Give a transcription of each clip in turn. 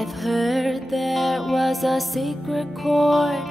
I've heard there was a secret chord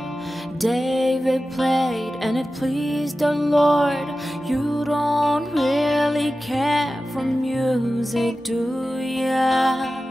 David played and it pleased the Lord. You don't really care for music, do ya?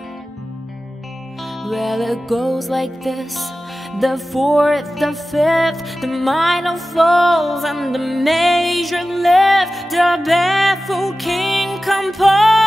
Well, it goes like this the fourth, the fifth, the minor falls, and the major lift. The barefoot king composing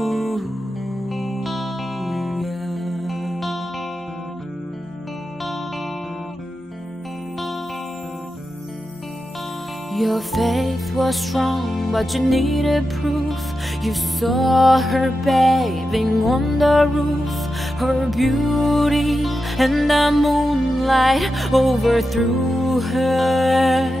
Your faith was strong, but you needed proof. You saw her bathing on the roof, her beauty and the moonlight overthrew her.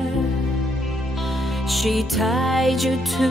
She tied you to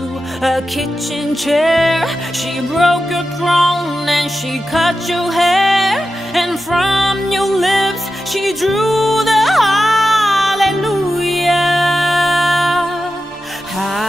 a kitchen chair. She broke your throne and she cut your hair. And from your lips she drew the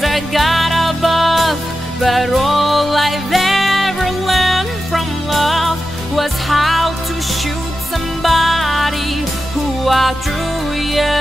There's a God above, but all I've ever learned from love was how to shoot somebody who outdrew you.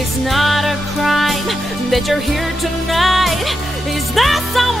It's not a crime that you're here tonight. Is there someone